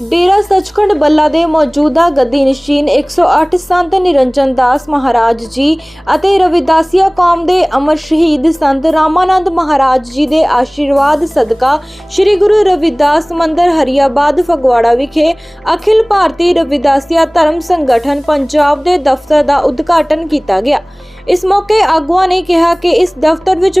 ਡੇਰਾ ਸੱਚਖੰਡ ਬੱਲਾ ਦੇ ਮੌਜੂਦਾ ਗੱਦੀ ਨਸ਼ੀਨ 108 ਸੰਤ ਨਿਰੰਜਨ ਦਾਸ ਮਹਾਰਾਜ ਜੀ ਅਤੇ ਰਵਿਦਾਸੀਆ ਕੌਮ ਦੇ ਅਮਰ ਸ਼ਹੀਦ ਸੰਤ ਰਾਮਾਨੰਦ ਮਹਾਰਾਜ ਜੀ ਦੇ ਆਸ਼ੀਰਵਾਦ ਸਦਕਾ ਸ੍ਰੀ ਗੁਰੂ ਰਵਿਦਾਸ ਮੰਦਰ ਹਰੀਆਬਾਦ ਫਗਵਾੜਾ ਵਿਖੇ ਅਖਿਲ ਭਾਰਤੀ ਰਵਿਦਾਸੀਆ ਧਰਮ ਸੰਗਠਨ ਪੰਜਾਬ ਦੇ ਦਫ਼ਤਰ ਦਾ ਉਦਘਾਟਨ ਕੀਤਾ ਗਿਆ। ਇਸ ਮੌਕੇ ਆਗੂਆਂ ਨੇ ਕਿਹਾ ਕਿ ਇਸ ਦਫ਼ਤਰ ਵਿੱਚ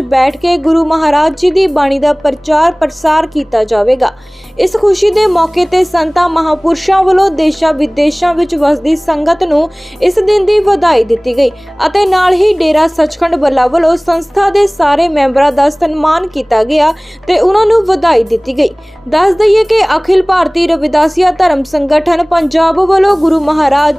ਬੈਠ ਕੇ ਗੁਰੂ ਮਹਾਰਾਜ ਜੀ ਦੀ ਬਾਣੀ ਦਾ ਪ੍ਰਚਾਰ ਪ੍ਰਸਾਰ ਕੀਤਾ ਜਾਵੇਗਾ। ਇਸ ਖੁਸ਼ੀ ਦੇ ਮੌਕੇ ਤੇ ਸੰਤਾਂ ਮਹਾਪੁਰਸ਼ਾਂ ਵੱਲੋਂ ਦੇਸ਼ਾਂ ਵਿਦੇਸ਼ਾਂ ਵਿੱਚ ਵਸਦੀ ਸੰਗਤ ਨੂੰ ਇਸ ਦਿਨ ਦੀ ਵਧਾਈ ਦਿੱਤੀ ਗਈ ਅਤੇ ਨਾਲ ਹੀ ਡੇਰਾ ਸੱਚਖੰਡ ਬੱਲਾ ਵੱਲੋਂ ਸੰਸਥਾ ਦੇ ਸਾਰੇ ਮੈਂਬਰਾਂ ਦਾ ਸਨਮਾਨ ਕੀਤਾ ਗਿਆ ਤੇ ਉਹਨਾਂ ਨੂੰ ਵਧਾਈ ਦਿੱਤੀ ਗਈ। ਦੱਸ ਦਈਏ ਕਿ ਅਖਿਲ ਭਾਰਤੀ ਰਵਿਦਾਸੀਆ ਧਰਮ ਸੰਗਠਨ ਪੰਜਾਬ ਵੱਲੋਂ ਗੁਰੂ ਮਹਾਰਾਜ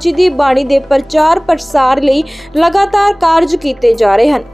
ਜੀ ਦੀ ਬਾਣੀ ਦੇ ਪ੍ਰਚਾਰ ਪ੍ਰਸਾਰ ਲਈ ਲਗਾਤਾਰ ਕਾਰਜ ਕੀਤੇ ਜਾ ਰਹੇ ਹਨ।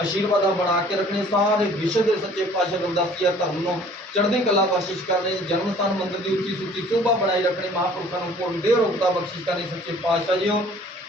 ਆਸ਼ੀਰਵਾਦਾਂ ਬਣਾ ਕੇ ਰੱਖਣੇ, ਸਾਰੇ ਵਿਸ਼ਵ ਦੇ ਸੱਚੇ ਪਾਤਸ਼ਾਹ ਗੁਰਦਾਸੀਆ ਧਰਮ ਨੂੰ ਚੜ੍ਹਦੀ ਕਲਾ ਬਖਸ਼ਿਸ਼ ਕਰਨੀ, ਜਨਮ ਸਥਾਨ ਮੰਦਰ ਦੀ ਉੱਚੀ ਸੁੱਚੀ ਸ਼ੋਭਾ ਬਣਾਈ ਰੱਖਣੀ, ਮਹਾਂਪੁਰਖਾਂ ਨੂੰ ਪੂਰਨ ਦੇ ਰੋਗਤਾ ਬਖਸ਼ਿਸ਼ ਕਰਨੀ, ਸੱਚੇ ਪਾਤਸ਼ਾਹ ਜੀਓ।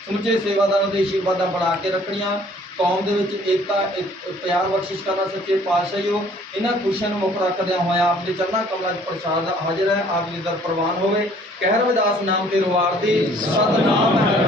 ਸਮੁੱਚੇ ਸੇਵਾਦਾਰਾਂ ਦੇ ਆਸ਼ੀਰਵਾਦਾਂ ਬਣਾ ਕੇ ਰੱਖਣੀਆਂ, ਕੌਮ ਦੇ ਵਿੱਚ ਏਕਤਾ ਪਿਆਰ ਬਖਸ਼ਿਸ਼ ਕਰਨਾ, ਸੱਚੇ ਪਾਤਸ਼ਾਹ ਜੀਓ। ਇਹਨਾਂ ਖੁਸ਼ੀਆਂ ਨੂੰ ਮੁੱਖ ਰੱਖਦਿਆਂ ਹੋਇਆ ਆਪ ਦੇ ਚਰਨਾਂ ਕਮਲਾਂ 'ਚ ਪ੍ਰਸ਼ਾਦ ਹਾਜ਼ਰ ਹੈ ਆਪ ਜੀ ਦਾ ਪ੍ਰਵਾਨ ਹੋਵੇ। ਕਹਿਰ ਰਵਿਦਾਸ ਨਾਮ ਤੇ ਰਵਾਰ ਦੀ ਸਤਨਾਮ ਹੈ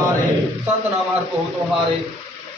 ਬਹੁਤ ਸਤਨਾਮ ਹੈ ਬਹੁਤ ਤੁਹਾਰੇ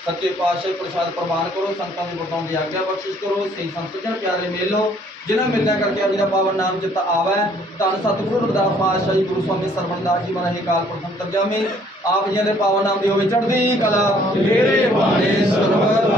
ਸੱਚੇ ਪਾਤਸ਼ਾਹ ਪ੍ਰਸ਼ਾਦ ਪ੍ਰਵਾਨ ਕਰੋ, ਸੰਤਾਂ ਦੀ ਬਤਾਉਣ ਦੀ ਆਗਿਆ ਬਖਸ਼ਿਸ਼ ਕਰੋ ਸਹੀ ਸੰਸਜਣ ਪਿਆਰੇ ਮੇਲੋ, ਜਿਨ੍ਹਾਂ ਮਿਲਦਿਆਂ ਕਰਕੇ ਅਭੀ ਪਾਵਨ ਨਾਮ ਚਿਤ ਆਵੈ। ਧੰਨ ਸਤਿਗੁਰੂ ਰਵਿਦਾਸ ਪਾਤਸ਼ਾਹ ਜੀ, ਗੁਰੂ ਸਵਾਮੀ ਸਰਵਣਦਾਸ ਜੀ ਮਹਾਰਾਜ ਕਾਲ ਪ੍ਰਥਮ ਤਰਜਾਮੇ ਆਪ ਜੀ ਦੇ ਪਾਵਨ ਨਾਮ ਦੀ ਹੋਵੇ ਚੜ੍ਹਦੀ ਕਲਾ। ਮੇਰੇ ਬਾਣੇ ਸਰਵਰ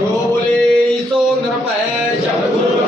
ਜੋ ਬੋਲੇ, ਸੋ ਨਿਰਭੈ ਸਤਿਗੁਰੂ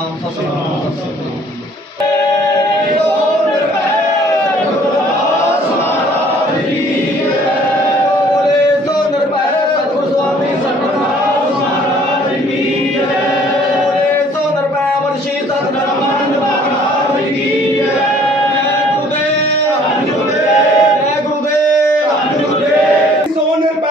ਕੋਈ ਸਤਨਾਮ ਸਤਨਾਮ ਸਤਨਾਮ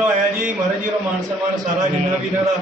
ਵੱਲੋਂ ਆਇਆ ਜੀ ਮਹਾਰਾਜ ਜੀ ਵੱਲੋਂ ਮਾਨ ਸਨਮਾਨ ਸਾਰਾ ਜਿੰਨਾ ਵੀ ਇਹਨਾਂ ਦਾ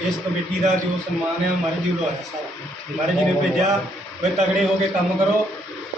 ਇਸ ਕਮੇਟੀ ਦਾ ਜੋ ਸਨਮਾਨ ਹੈ ਮਹਾਰਾਜ ਜੀ ਵੱਲੋਂ ਆਇਆ ਸਾਰਾ ਮਹਾਰਾਜ ਜੀ ਨੇ ਭੇਜਿਆ ਵੀ ਤਗੜੇ ਹੋ ਕੇ ਕੰਮ ਕਰੋ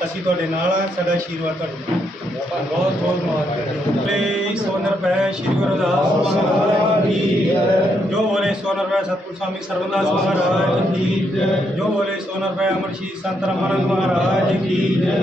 ਅਸੀਂ ਤੁਹਾਡੇ ਨਾਲ ਆ ਸਾਡਾ ਆਸ਼ੀਰਵਾਦ ਤੁਹਾਡੇ ਨਾਲ ਬਹੁਤ ਬਹੁਤ ਮੁਬਾਰਕ ਲੈ ਸੋਨਰ ਪੈ ਸ਼੍ਰੀ ਗੁਰੂ ਮਹਾਰਾਜ ਕੀ ਜੈ। ਬੋਲੇ ਸੋਨਰ ਪੈ ਸਤਿਗੁਰ ਸਵਾਮੀ ਸਰਵਦਾਸ ਮਹਾਰਾਜ ਕੀ ਜੈ। ਜੋ ਬੋਲੇ ਸੋਨਰ ਪੈ ਅਮਰ ਸ਼ਹੀਦ ਸੰਤ ਰਾਮਾਨੰਦ ਮਹਾਰਾਜ ਕੀ ਜੈ।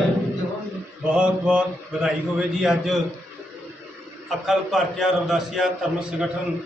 ਬਹੁਤ ਬਹੁਤ ਵਧਾਈ ਹੋਵੇ ਜੀ ਅੱਜ ਅਖਲ ਭਾਰਤੀਆ ਰਵਦਾਸੀਆ ਧਰਮ ਸੰਗਠਨ,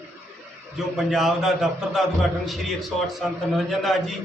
ਜੋ ਪੰਜਾਬ ਦਾ ਦਫ਼ਤਰ ਦਾ ਉਦਘਾਟਨ ਸ਼੍ਰੀ 108 ਸੰਤ ਨਿਰੰਜਨ ਦਾਸ ਜੀ,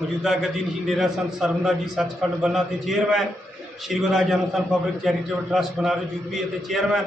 ਮੌਜੂਦਾ ਗੱਦੀ ਨਸ਼ੀਨ ਡੇਰਾ ਸੰਤ ਸਰਵਨਦਾਸ ਜੀ, ਸੱਚਖੰਡ ਬੱਲਾ ਤੇ ਚੇਅਰਮੈਨ ਸ਼੍ਰੀ ਗੁਰੂ ਰਾਜ ਜਨਮ ਸਥਾਨ public charitable trust Banaras UP ਅਤੇ ਚੇਅਰਮੈਨ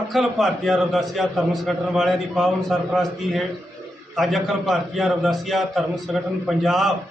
ਅਖਲ ਭਾਰਤੀਆ ਰਵਦਾਸੀਆ ਧਰਮ ਸੰਗਠਨ ਵਾਲਿਆਂ ਦੀ ਪਾਵਨ ਸਰਪ੍ਰਸਤੀ ਹੇਠ। ਅੱਜ ਅਖਲ ਭਾਰਤੀਆ ਰਵਦਾਸੀਆ ਧਰਮ ਸੰਗਠਨ ਪੰਜਾਬ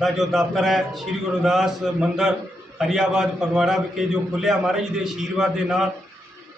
ਦਾ ਜੋ ਦਫ਼ਤਰ ਹੈ, ਸ਼੍ਰੀ ਗੁਰਦਾਸ ਮੰਦਰ, ਹਰੀਆਬਾਦ ਫਗਵਾੜਾ ਵਿਖੇ ਜੋ ਖੁੱਲਿਆ ਮਹਾਰਾਜ ਜੀ ਦੇ ਆਸ਼ੀਰਵਾਦ ਦੇ ਨਾਲ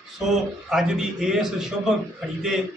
ਸੋ ਅੱਜ ਦੀ ਇਸ ਸ਼ੁਭ ਘੜੀ ਤੇ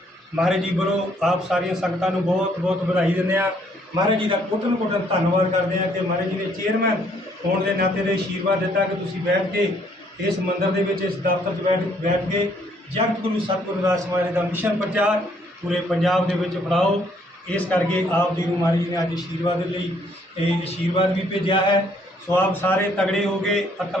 ਮਹਾਰਾਜ ਜੀ ਵੱਲੋਂ ਆਪ ਸਾਰੀਆਂ ਸੰਗਤਾਂ ਨੂੰ ਬਹੁਤ ਬਹੁਤ ਵਧਾਈ ਦਿੰਦੇ ਆ ਮਹਾਰਾਜ ਜੀ ਦਾ ਕੋਟਨ ਕੋਟਨ ਧੰਨਵਾਦ ਕਰਦੇ ਆ ਕਿ ਮਹਾਰਾਜ ਜੀ ਨੇ ਚੇਅਰਮੈਨ ਹੋਣ ਦੇ ਨਾਤੇ ਦੇ ਆਸ਼ੀਰਵਾਦ ਦਿੱਤਾ ਕਿ ਤੁਸੀਂ ਬੈਠ ਕੇ ਇਸ ਮੰਦਰ ਦੇ ਵਿੱਚ, ਇਸ ਦਫ਼ਤਰ 'ਚ ਬੈਠ ਬੈਠ ਕੇ ਜਗਤ ਗੁਰੂ ਸਤਿਗੁਰੂ ਰਵਿਦਾਸ ਮਹਾਰਾਜ ਦਾ ਮਿਸ਼ਨ ਪ੍ਰਚਾਰ ਪੂਰੇ ਪੰਜਾਬ ਦੇ ਵਿੱਚ ਫੈਲਾਓ ਇਸ ਕਰਕੇ ਆਪ ਜੀ ਨੂੰ ਮਹਾਰਾਜ ਜੀ ਨੇ ਅੱਜ ਆਸ਼ੀਰਵਾਦ ਲਈ ਇਹ ਆਸ਼ੀਰਵਾਦ ਵੀ ਭੇਜਿਆ ਹੈ। ਸੋ ਆਪ ਸਾਰੇ ਤਗੜੇ ਹੋ ਗਏ ਅਕਲ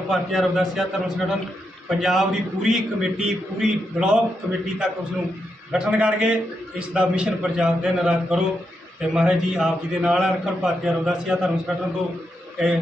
ਭਾਰਤੀਆ ਰਵਦਾਸੀਆ ਧਰਮ ਸੰਗਠਨ ਪੰਜਾਬ ਦੀ ਪੂਰੀ ਕਮੇਟੀ, ਪੂਰੀ ਬਲਾਕ ਕਮੇਟੀ ਤੱਕ ਉਸ ਨੂੰ ਗਠਨ ਕਰਕੇ ਇਸ ਦਾ ਮਿਸ਼ਨ ਪ੍ਰਚਾਰ ਦਿਨ ਰਾਤ ਕਰੋ ਤੇ ਮਹਾਰਾਜ ਜੀ ਆਪ ਜੀ ਦੇ ਨਾਲ ਹੈ ਅਕਲ ਭਾਰਤੀਆ ਰਵਦਾਸੀਆ ਧਰਮ ਸੰਗਠਨ ਤੋਂ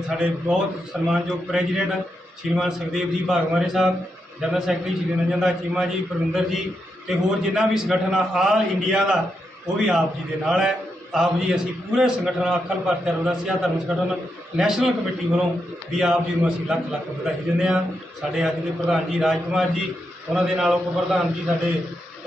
ਸਾਡੇ ਬਹੁਤ ਸਨਮਾਨਯੋਗ ਪ੍ਰੈਜ਼ੀਡੈਂਟ ਸ਼੍ਰੀਮਾਨ ਸੁਖਦੇਵ ਜੀ ਭਾਗਮਾਰੇ ਸਾਹਿਬ, ਜਨਰਲ ਸੈਕਟਰੀ ਸ਼੍ਰੀ ਨੰਜਨ ਦਾ ਚੀਮਾ ਜੀ, ਪਰਵਿੰਦਰ ਜੀ ਤੇ ਹੋਰ ਜਿੰਨਾ ਵੀ ਸੰਗਠਨ ਆ, ਆਲ ਇੰਡੀਆ ਦਾ, ਉਹ ਵੀ ਆਪ ਜੀ ਦੇ ਨਾਲ ਹੈ। ਆਪ ਜੀ ਅਸੀਂ ਪੂਰੇ ਸੰਗਠਨ ਅਖਲ ਭਾਰਤੀ ਰਵਦਾਸੀਆ ਧਰਮ ਸੰਗਠਨ ਨੈਸ਼ਨਲ ਕਮੇਟੀ ਵੱਲੋਂ ਵੀ ਆਪ ਜੀ ਨੂੰ ਅਸੀਂ ਲੱਖ ਲੱਖ ਵਧਾਈ ਦਿੰਦੇ ਹਾਂ। ਸਾਡੇ ਅੱਜ ਦੇ ਪ੍ਰਧਾਨ ਜੀ ਰਾਜ ਕੁਮਾਰ ਜੀ ਉਹਨਾਂ ਦੇ ਨਾਲ ਉਪ ਪ੍ਰਧਾਨ ਜੀ ਸਾਡੇ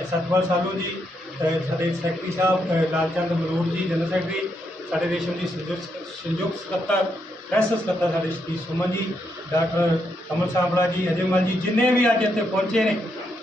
ਸਤਪਾਲ ਸਾਲੂ ਜੀ ਸਾਡੇ ਸੈਕਟਰੀ ਸਾਹਿਬ ਅ, ਲਾਲ ਚੰਦ ਮਲੂਰ ਜੀ ਜਨਰਲ ਸੈਕਟਰੀ ਸਾਡੇ ਰੇਸ਼ਮ ਜੀ ਸੰਯੁਕਤ ਸੰਯੁਕਤ ਸਕੱਤਰ ਪ੍ਰੈਸ ਸਕੱਤਰ ਸਾਡੇ ਸ਼੍ਰੀ ਸੁਮਨ ਜੀ ਡਾਕਟਰ ਕਮਲ ਸਾਂਪਲਾ ਜੀ ਅਜੇ ਅਜੇਮਲ ਜੀ ਜਿੰਨੇ ਵੀ ਅੱਜ ਇੱਥੇ ਪਹੁੰਚੇ ਨੇ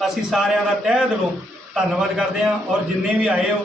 ਅਸੀਂ ਸਾਰਿਆਂ ਦਾ ਤਹਿ ਦਿਲੋਂ ਧੰਨਵਾਦ ਕਰਦੇ ਹਾਂ ਔਰ ਜਿੰਨੇ ਵੀ ਆਏ ਹੋ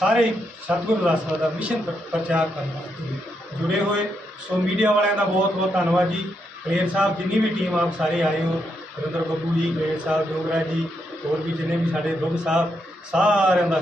ਸਾਰੇ ਸਤਿਗੁਰੂ ਰਸਤਾ ਦਾ ਮਿਸ਼ਨ ਪ੍ਰ- ਪ੍ਰਚਾਰ ਕਰਨ ਵਾਸਤੇ ਜੁੜੇ ਹੋਏ। ਸੋ ਮੀਡੀਆ ਵਾਲਿਆਂ ਦਾ ਬਹੁਤ ਬਹੁਤ ਧੰਨਵਾਦ ਜੀ। ਕਲੇਰ ਸਾਹਿਬ ਜਿੰਨੀ ਵੀ ਟੀਮ ਆਪ ਸਾਰੇ ਆਏ ਹੋ ਵਰਿੰਦਰ ਬੱਬੂ ਜੀ ਕਲੇਰ ਸਾਹਿਬ ਜੋਗਰਾ ਜੀ ਹੋਰ ਵੀ ਜਿੰਨੇ ਵੀ ਸਾਡੇ ਦੁੱਧ ਸਾਹਿਬ ਸਾਰਿਆਂ ਦਾ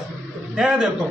ਤਹਿ ਦਿਲ ਤੋਂ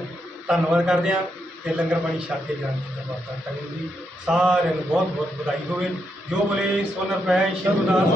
ਧੰਨਵਾਦ ਕਰਦੇ ਹਾਂ ਤੇ ਲੰਗਰ ਪਾਣੀ ਛਕ ਕੇ ਜਾਣ ਦੀ ਕਿਰਪਾਲਤਾ ਕਰਿਓ ਜੀ। ਸਾਰਿਆਂ ਨੂੰ ਬਹੁਤ ਬਹੁਤ ਵਧਾਈ ਹੋਵੇ। ਜੋ ਬੋਲੇ ਸੋਨਰ ਪੈ ਸ਼ਿਵਦਾਸ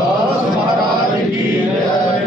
ਮਹਾਰਾਜ ਕੀ ਬੋਲੇ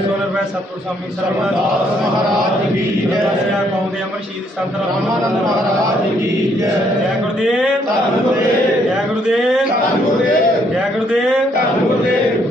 ਪੈ ਸਤਿਗੁਰ ਸਵਾਮੀ ਸਰਵਦਾਸ ਮਹਾਰਾਜ ਕੀ ਜੈ। ਸਿਆ ਕੌਮ ਦੇ ਅਮਰ ਸ਼ਹੀਦ ਸੰਤ ਰਾਮਾਨੰਦ ਮਹਾਰਾਜ ਕੀ ਜੈ। ਜੈ ਗੁਰਦੇਵ। ਧੰਨ ਗੁਰਦੇਵ। ਜੈ ਗੁਰਦੇਵ। ਧੰਨ ਗੁਰਦੇਵ। ਜੈ ਗੁਰਦੇਵ। ਧੰਨ ਗੁਰਦੇਵ।